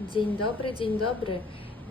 Dzień dobry, dzień dobry.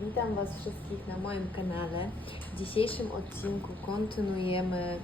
Witam Was wszystkich na moim kanale. W dzisiejszym odcinku kontynuujemy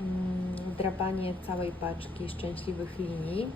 mm, drapanie całej paczki szczęśliwych linii.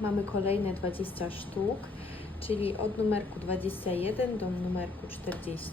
Mamy kolejne 20 sztuk, czyli od numerku 21 do numerku 40.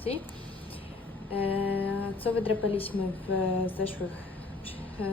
E, Co wydrapaliśmy w zeszłych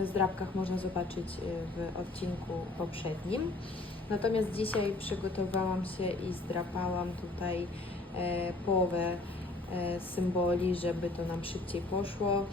zdrapkach można zobaczyć e, w odcinku poprzednim. Natomiast dzisiaj przygotowałam się i zdrapałam tutaj e, połowę e, symboli, żeby to nam szybciej poszło,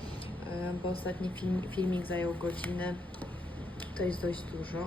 e, bo ostatni film, filmik zajął godzinę. To jest dość dużo.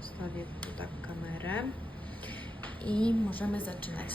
Stawię tu tak kamerę i możemy zaczynać.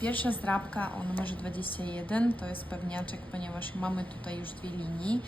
Pierwsza zdrabka o numerze 21 to jest pewniaczek, ponieważ mamy tutaj już dwie linii.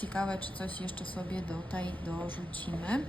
Ciekawe, czy coś jeszcze sobie tutaj dorzucimy.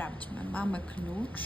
Sprawdźmy. Mamy klucz.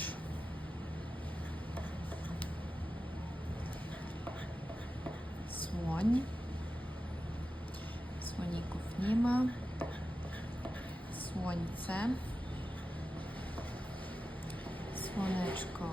Słoń. Słoników nie ma. Słońce. Słoneczko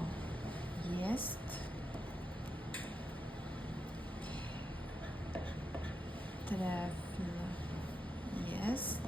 jest. Trefl jest.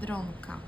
Biedronka.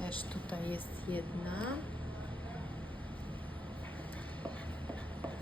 Też tutaj jest jedna.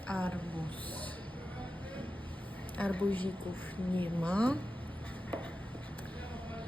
Arbuz. Arbuzików nie ma.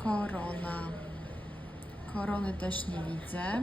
Korona. Korony też nie widzę.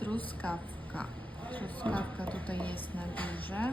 Truskawka. Truskawka tutaj jest na górze.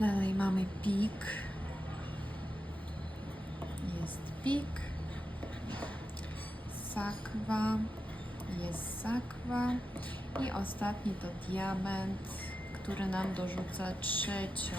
Dalej mamy pik. Pik. Sakwa. Jest sakwa. I ostatni to diament, który nam dorzuca trzecią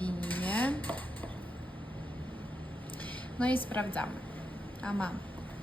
linię. No i sprawdzamy. A mam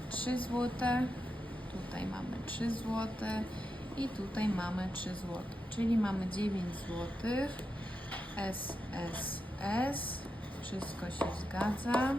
3 złote, tutaj mamy 3 złote i tutaj mamy 3 złote, czyli mamy 9 złotych. S, S, S. Wszystko się zgadza.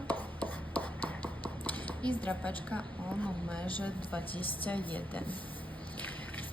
I zdrapeczka o numerze 21.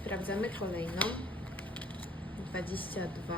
Sprawdzamy kolejną. 22.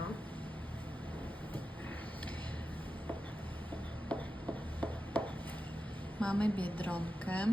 Mamy biedronkę.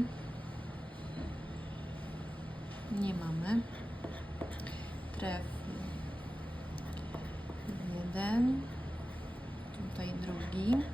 Nie mamy. Trefl. Jeden. Tutaj drugi.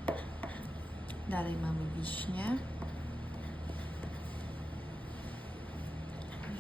Dalej mamy wiśnie.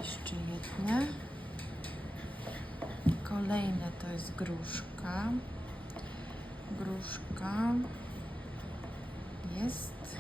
Jeszcze jedne. Kolejne to jest gruszka. Gruszka jest.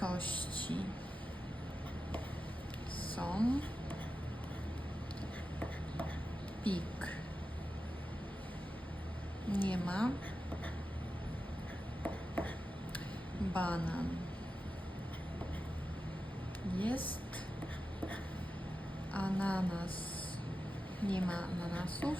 Kości są. Pik nie ma. Banan jest. Ananas nie ma ananasów.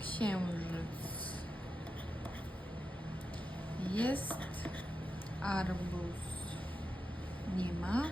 Księżyc jest. Arbuz nie ma.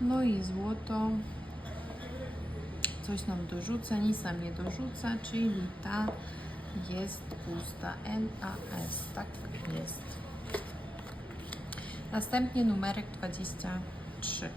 No i złoto coś nam dorzuca, nic nam nie dorzuca, czyli ta jest pusta. NAS, tak jest. Następnie numerek 23.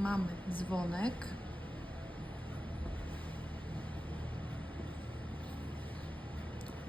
Mamy dzwonek.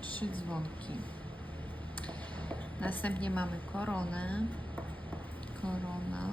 Trzy dzwonki. Następnie mamy koronę. Korona.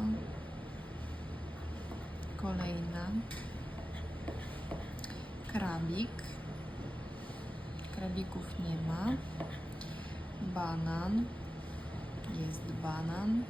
Kolejna. Krabik. Krabików nie ma. Banan. Jest banan.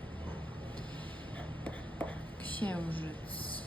Księżyc.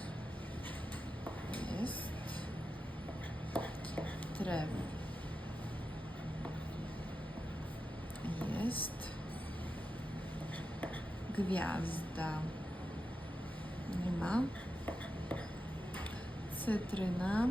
Jest. Trew. Jest. Gwiazda. Nie ma. Cytryna.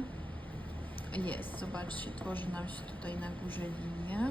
Jest, zobaczcie, tworzy nam się tutaj na górze linia.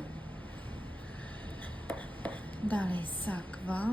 Dalej sakwa.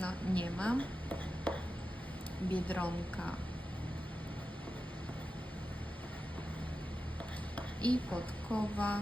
No, nie ma. Biedronka. I podkowa.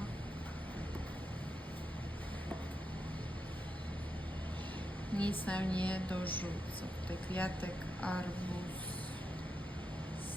Nic nam nie dorzuca. Tutaj kwiatek, arbuz,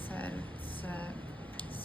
serce.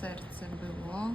Serce było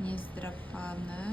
niezdrapane.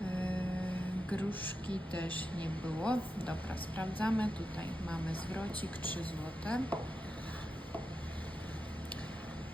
Yy, gruszki też nie było. Dobra, sprawdzamy. Tutaj mamy zwrocik 3 zł.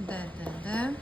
DDD.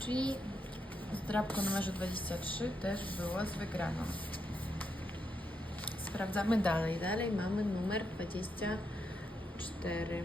Czyli zdrabko numerze 23 też było z wygraną. Sprawdzamy dalej. Dalej mamy numer 24.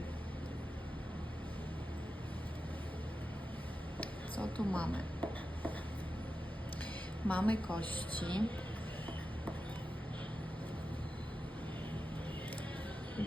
Co tu mamy? Mamy kości.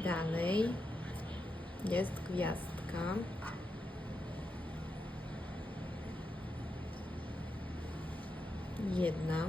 Dalej jest gwiazdka. Jedna.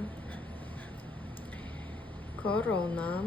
Korona.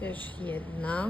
Też jedna.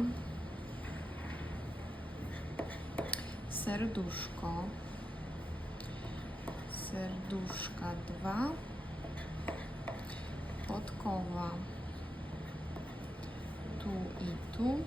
Serduszko, serduszka dwa, podkowa. Tu i tu,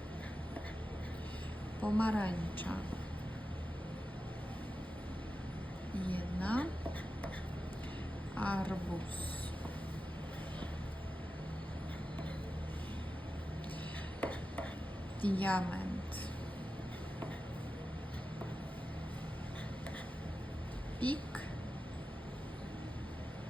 pomarańcza. Jedna, arbuz diament pik.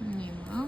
Nie ma.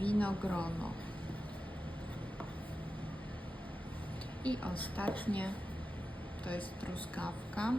Winogrono. I ostatnie to jest truskawka.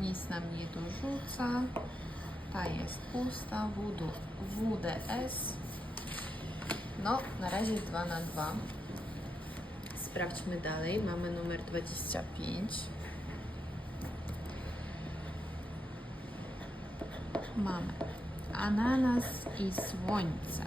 Nic nam nie dorzuca. Ta jest pusta. WD, WDS. No, na razie 2 na 2. Sprawdźmy dalej. Mamy numer 25. Mamy ananas i słońce.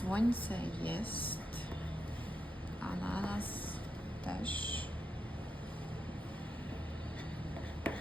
Słońce jest. Ananas też.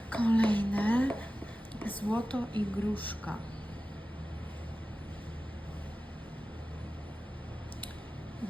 Kolejne. Złoto i gruszka.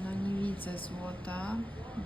No nie widzę złota.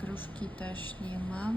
Gruszki też nie ma.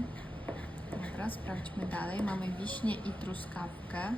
Dobra, sprawdźmy dalej. Mamy wiśnie i truskawkę.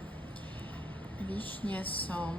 Wiśnie są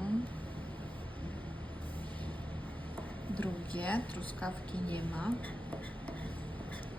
drugie, truskawki nie ma.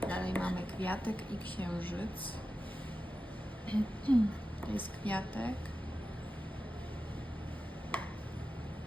Dalej mamy kwiatek i księżyc. To jest kwiatek.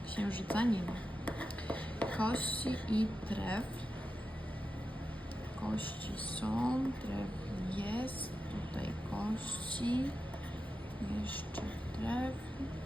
Księżyca nie ma. Kości i trefl. Kości są, trefl jest. Tutaj kości. Jeszcze trefl.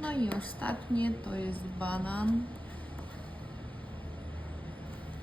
No i ostatnie to jest banan.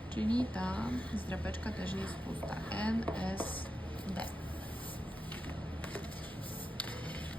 Czyli ta zdrapeczka też jest pusta. NSD.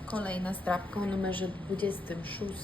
Kolejna zdrapka o numerze 26.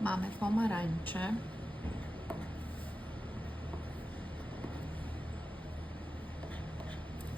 Mamy pomarańcze.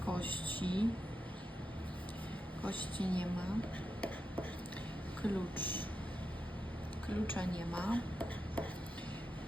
Kości. Kości nie ma. Klucz. Klucza nie ma.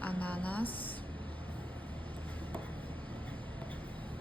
Ananas.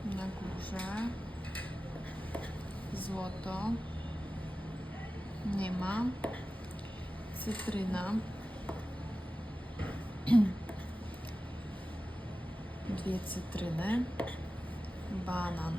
Na górze. Złoto. Nie ma. Cytryna. Dwie cytryny. Banan.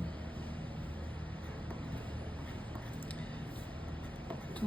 Tu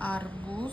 arbuz.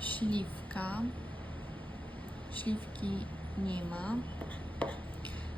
Śliwka. Śliwki nie ma.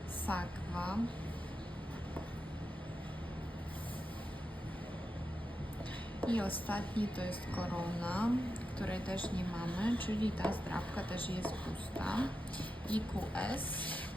Sakwa. I ostatni to jest korona, której też nie mamy, czyli ta zdrabka też jest pusta. I QS.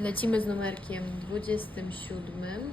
Lecimy z numerkiem 27.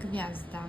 Gwiazda.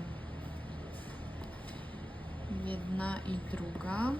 Jedna i druga.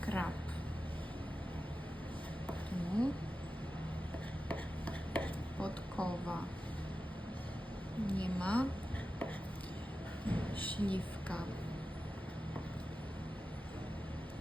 Krab. Tu. Podkowa. Nie ma. Śliwka.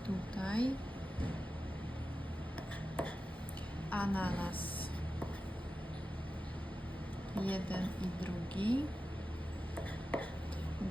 Tutaj. Ananas jeden i drugi.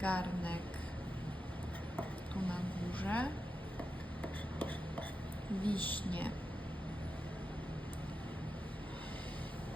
Garnek tu na górze. Wiśnie.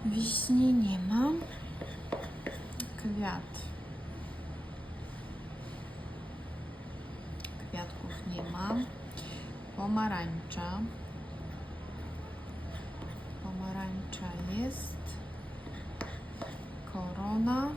Wiśni nie ma. Kwiat. Kwiatków nie ma. Pomarańcza. Pomarańcza jest korona.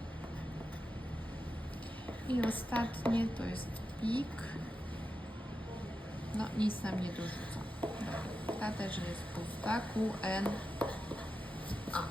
I ostatnie to jest pik. No, nic nam nie dorzuca. Ta też jest pusta. QN. A.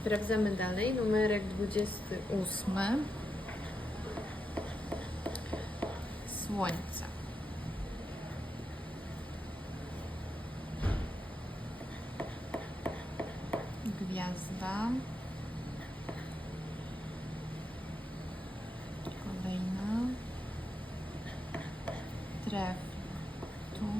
Sprawdzamy dalej. Numerek 28. Słońce. Gwiazda.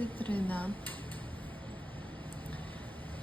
Cytryna.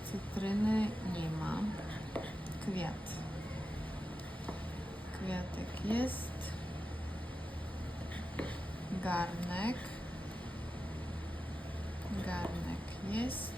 Cytryny nie ma. Kwiat. Kwiatek jest. Garnek. Garnek jest.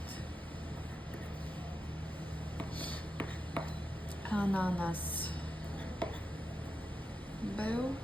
Ananas był.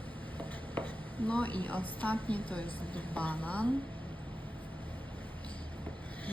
No i ostatni to jest banan.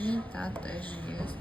I ta też jest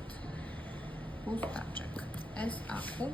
pustaczek. SAQ.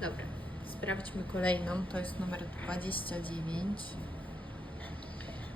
Dobra, sprawdźmy kolejną. To jest numer 29.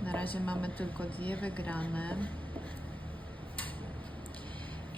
Na razie mamy tylko dwie wygrane.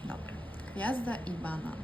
Dobra. Gwiazda i banan.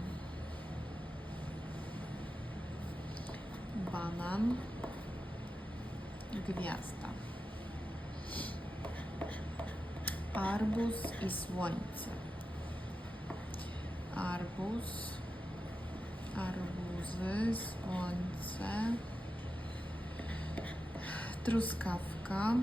Banan. Gwiazda. Arbuz i słońce. Arbuz. Arbuzy, słońce. Truskawka.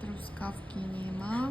Truskawki nie ma.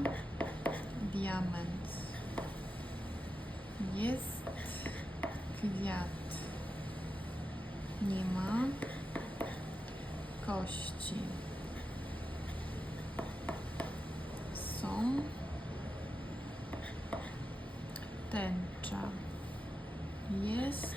Diament jest. Kwiat nie ma. Kości są. Tęcza jest.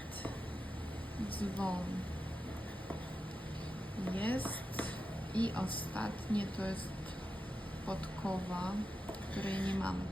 Dzwon jest. I ostatnie to jest podkowa, której nie mamy.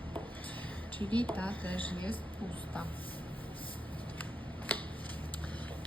Czyli ta też jest pusta.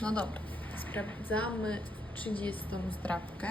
No dobra, Sprawdzamy 30. zdrabkę.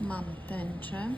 Mam tęczę,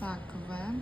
sakwę,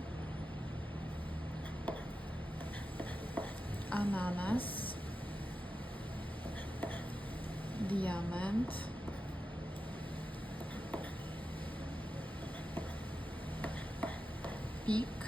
ananas, diament, pik,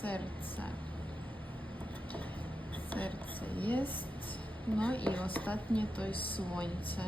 Serce. Serce jest. No i ostatnie to jest słońce.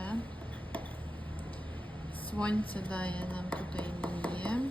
Słońce daje nam tutaj linię.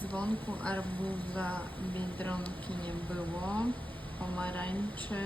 Dzwonku arbuza biedronki nie było. Pomarańczy.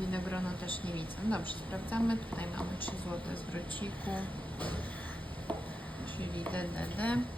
Winogrona też nie widzę. Dobrze, sprawdzamy. Tutaj mamy 3 złote zwrociku, czyli DDD.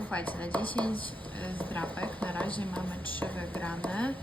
Słuchajcie, na 10 y, zdrapek na razie mamy 3 wygrane, y,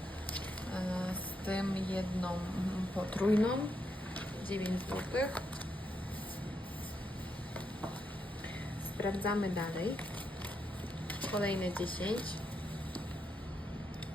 z tym jedną mm, potrójną, 9 złotych. Sprawdzamy dalej. Kolejne 10.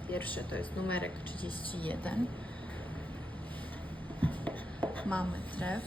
Pierwsze to jest numerek 31. Mamy tref.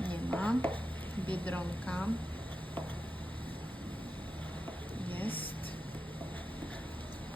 Nie ma. Biedronka. Jest.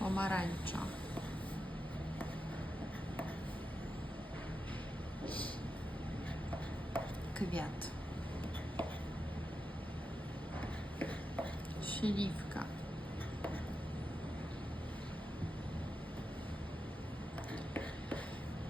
Pomarańcza. Kwiat. Śliwka.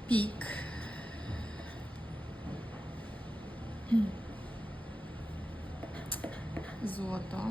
Pik. Złoto.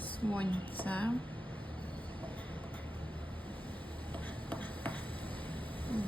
Słońce.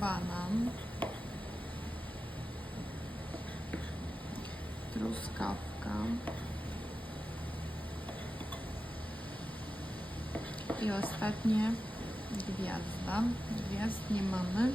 Banan. Truskawka. I ostatnie gwiazda. Gwiazd nie mamy.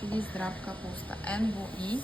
Czyli zdrabka pusta. NWI.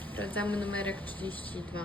Sprawdzamy numerek 32.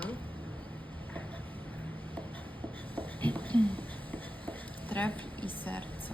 Trefl i serce.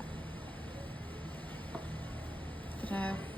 Tref,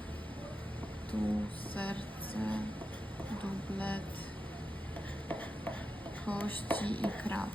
kości i krab.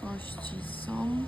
Kości są.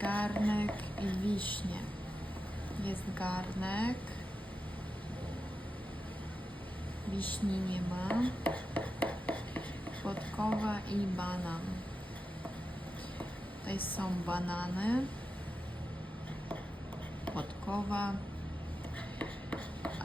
Garnek i wiśnie. Jest garnek. Wiśni nie ma. Podkowa i banan. Tutaj są banany. Podkowa.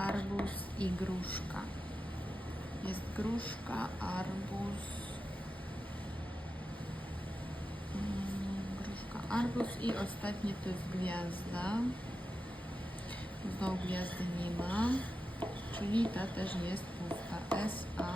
Arbuz i gruszka. Jest gruszka, arbuz. Mm, Gruszka, arbuz i ostatnie to jest gwiazda. Znowu gwiazdy nie ma. Czyli ta też jest pusta. SA.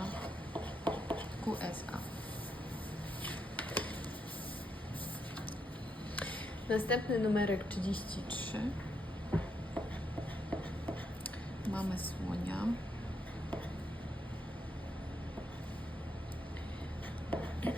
QSA. Następny numerek 33. Mamy słonia.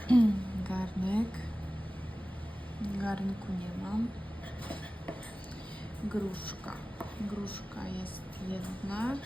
Garnek. Garnku nie mam. Gruszka. Gruszka jest jedna.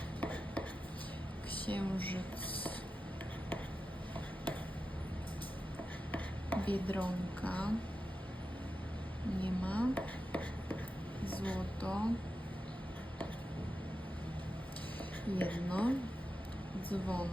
Księżyc. Biedronka. Nie ma. Złoto. Jedno. Dzwon.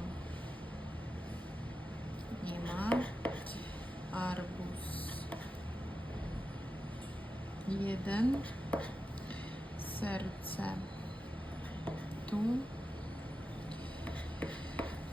Nie ma. Arbuz. Jeden. Serce. Tu.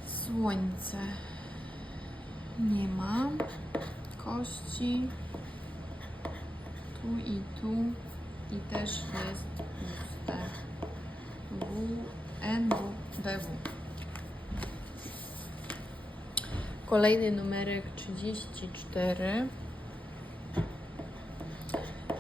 Słońce. Nie ma. Kości. Tu i tu. I też jest puste. W, N, W, D, W. Kolejny numerek 34.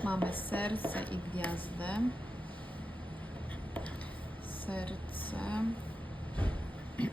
Mamy serce i gwiazdę. Serce.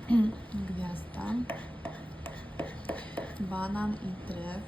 Gwiazda. Banan i tref.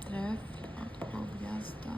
Tref, odko gwiazda.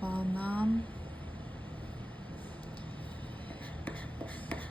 Banan.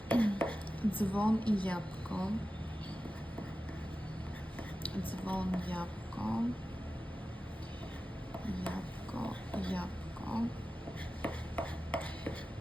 dzwon i jabłko. Dzwon, jabłko. Jabłko, jabłko.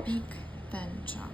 Pik, tęcza.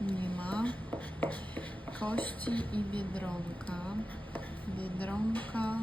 Nie ma. Kości i biedronka. Biedronka.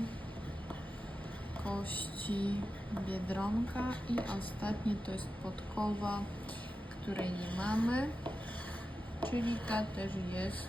Kości, biedronka i ostatnie to jest podkowa, której nie mamy, czyli ta też jest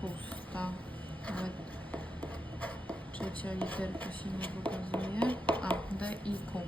pusta. Nawet trzecia literka się nie pokazuje. A, D i Q.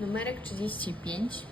Numerek 35.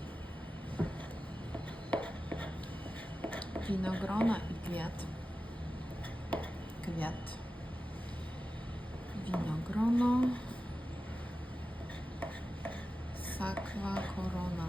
Winogrona i kwiat. Kwiat. Winogrono. Sakwa, korona.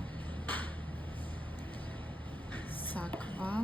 Sakwa.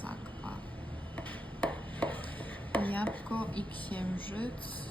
Sakwa. Jabłko i księżyc.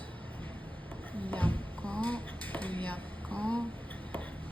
Jabłko, tu jabłko.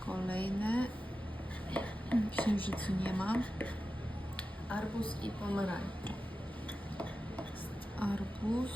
Kolejne. Księżycu nie ma. Arbuz i pomarańcza. Arbuz.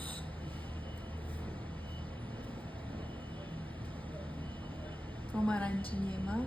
Pomarańczy nie ma.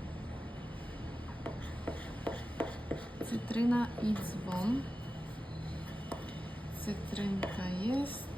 Cytryna i dzwon. Cytrynka jest.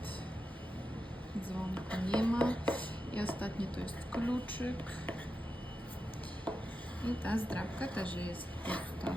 Dzwonka nie ma. I ostatnie to jest kluczyk. I ta zdrabka też jest pusta.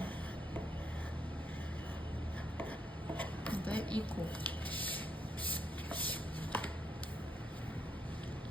D i Q.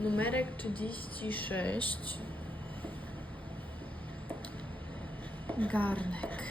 Numerek 36. Garnek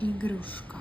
i gruszka.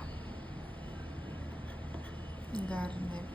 Garnek,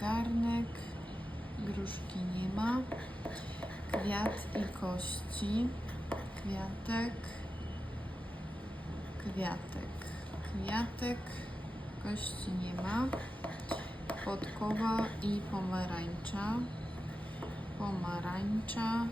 garnek, gruszki nie ma. Kwiat i kości. Kwiatek, kwiatek, kwiatek, kości nie ma. Podkowa i pomarańcza. Pomarańcza,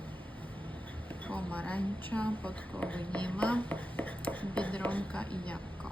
pomarańcza, podkowy nie ma. Biedronka i jabłko.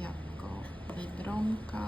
Jabłko, biedronka,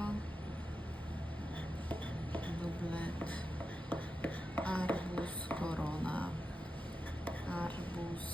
dublet, arbuz, korona, arbuz,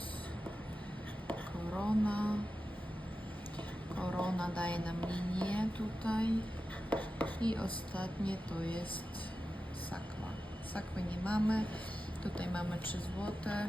korona, korona daje nam linię tutaj. I ostatnie to jest sakwa. Sakwy nie mamy, tutaj mamy 3 złote,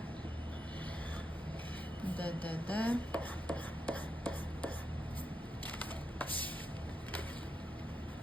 DDD.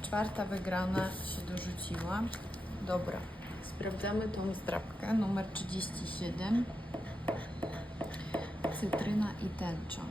Czwarta wygrana się dorzuciła. Dobra, sprawdzamy tą zdrabkę numer 37. Cytryna i tęcza.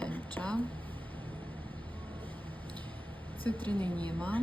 Tęcza. Cytryny nie ma.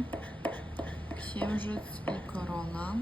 Księżyc i korona.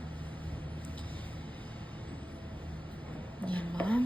Nie ma.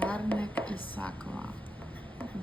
Garnek i sakwa.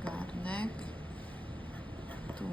Garnek. Tu.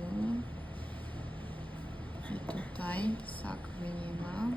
I tutaj sakwy nie ma.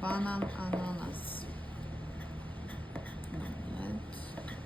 Banan, ananas. Nawet.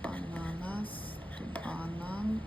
Ananas. Tu banan.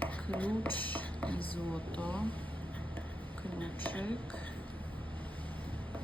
Klucz i złoto. Kluczyk.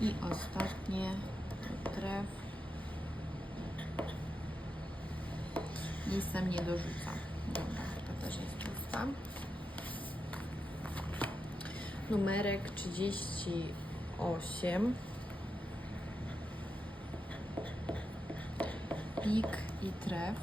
I ostatnie to tref. Nic tam nie dorzuca. Dobra, też jest pusta. Numerek 38. Pik i tref.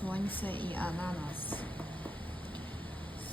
Słońce i ananas.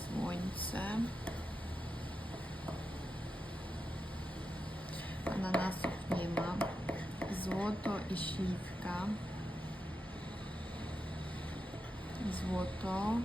Słońce. Złoto i śliwka. Złoto.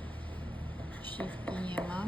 Śliwki nie ma.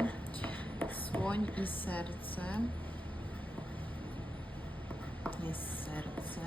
Słoń i serce. Jest serce.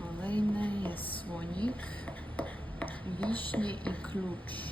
Kolejny jest słonik. Wiśnie i klucz.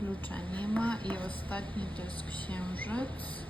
Klucza nie ma. I ostatni to jest księżyc.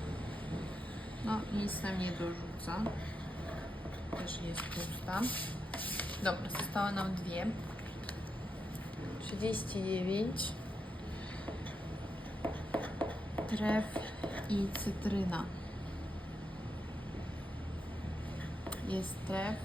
No, nic nam nie dorzuca. Też jest pusta. Dobra, zostały nam dwie. 39. Tref i cytryna. Jest tref.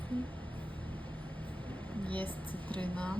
Jest cytryna.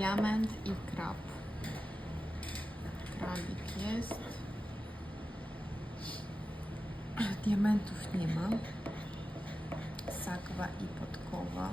Diament i krab. Krabik jest. Diamentów nie ma. Sakwa i podkowa.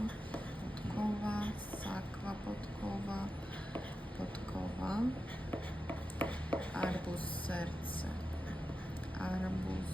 Podkowa, sakwa, podkowa, podkowa. Arbuz, serce. Arbuz.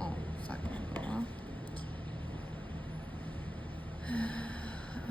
O, sakwa była.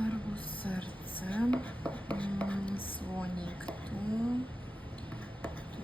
Arbuz, serce. Mm, Słonik tu. Tu.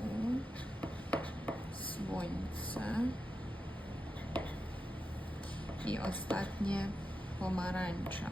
Słońce. I ostatnie pomarańcza.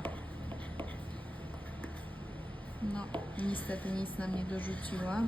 No, niestety nic nam nie dorzuciła.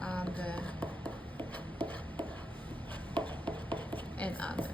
AD. NAD.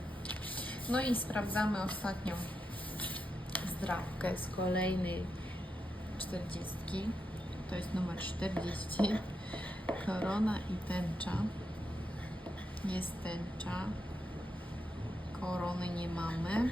No i sprawdzamy ostatnią zdrabkę z kolejnej 40. To jest numer 40. Korona i tęcza. Jest tęcza. Korony nie mamy.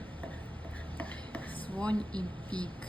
Słoń i pik.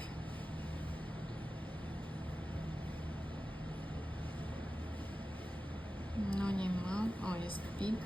No nie ma. O, jest pik.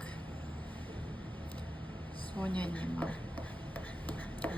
Słonia nie ma.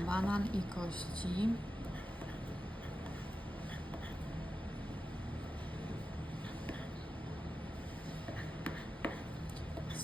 Banan i kości.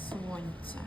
Słońce.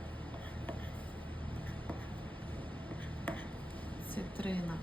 Cytryna.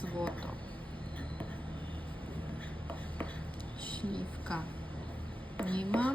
Złoto. Śliwka. Nie ma.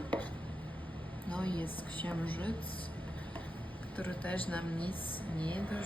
No i jest księżyc, który też nam nic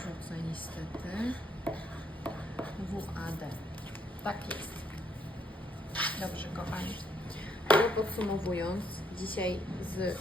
dorzuca niestety. WAD. Tak jest. Dobrze, kochani. No podsumowując, dzisiaj z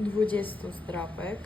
20 zdrapek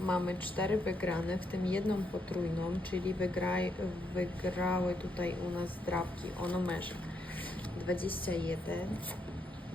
mamy 4 wygrane, w tym jedną potrójną, czyli wygraj, wygrały tutaj u nas zdrapki o numerze 21,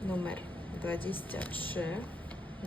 numer 23,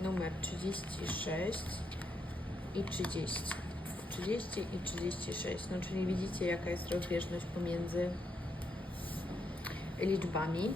numer 36 i 30. 30 i 36, no czyli widzicie jaka jest rozbieżność pomiędzy liczbami.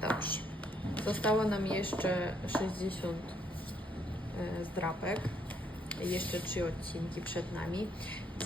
Dobrze. Zostało nam jeszcze 60 e, zdrapek. Jeszcze trzy odcinki przed nami.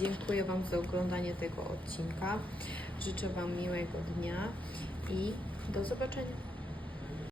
Dziękuję Wam za oglądanie tego odcinka. Życzę Wam miłego dnia i do zobaczenia.